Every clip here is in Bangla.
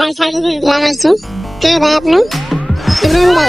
ভাই সাইডে লাগাইছো? কে ভাই আপনি? ইব্রাহিম ভাই।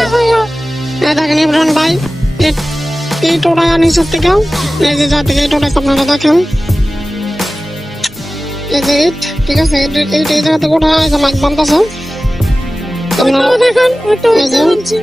এই দেখেন ইব্রাহিম ভাই এই- এই টোটাই আনিস থেকেও এই যে যা থেকে এই আপনারা দেখেন। এই যে ইট ঠিক আছে? এই এই জায়গা থেকে ওঠা যে মাইক বানতেছে আপনারা দেখেন এই যে।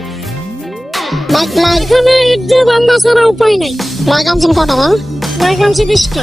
Mic mic. এখানে ইট দিয়ে বান্ধা ছাড়া উপায় নাই। মাইক আনছেন কটা ভাই? বাইক আনছি বিশটা।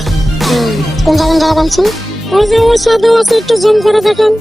কোন জায়গা কোন জায়গা বানছেন ওই যে ওই সাথে আছে একটু জুম করে দেখেন।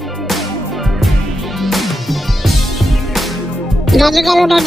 গাজে কালোটা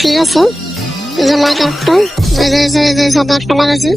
ঠিক আছে? এই যে মাইক একটা এই যে এই যে সাদা একটা লাগাইছি।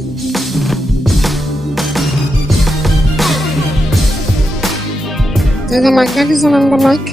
এই যে মাইক দেখেছেন আমাদের মাইক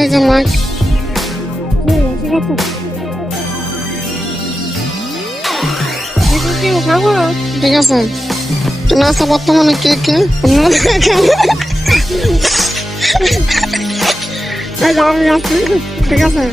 এই যে মাইক ঠিক আছে ঠিক আছে। তুমি আছে বর্তমানে কে কে। এই আমি আছি ঠিক আছে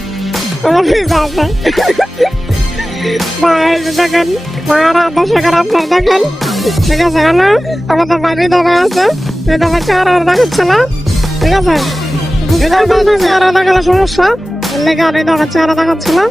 ভাই দেখেন মারা দর্শকের আপনার দেখেন ঠিক আছে না আমাদের বাড়ি দমে আছে এই দমে চেহারা দেখাচ্ছে ঠিক আছে চেহারা দেখালে সমস্যা আর এই দমে চেহারা দেখাচ্ছে না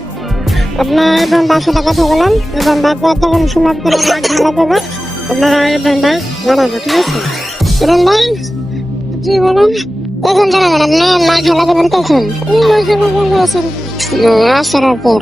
আপনি এবং তার সাথে কথা বলেন এবং তারপর তখন সমাজ করে মাইক ভালো পাবেন আপনারা এবং ভাই ঠিক আছে ভাই বলুন কখন জানাবেন আপনি মাইক ভালো পাবেন কখন এই মাইকের বন্ধ আছে। আসার পর।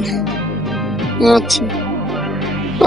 আচ্ছা।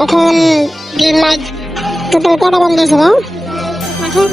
এখন কি মাইক টোটাল কটা বন্ধ হয়েছে না এখন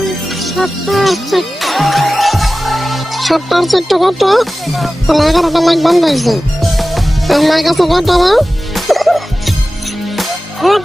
সাতটা চারটা। সাতটার চারটা কটা? তাহলে এগারোটা মাইক বন্ধ হয়েছে। আর মাইক আছে কটা না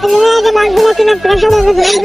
মনে হয় যে মাইকগুলো কিনে প্রেশার হ্যাঁ? দেখেছেন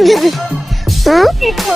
এটা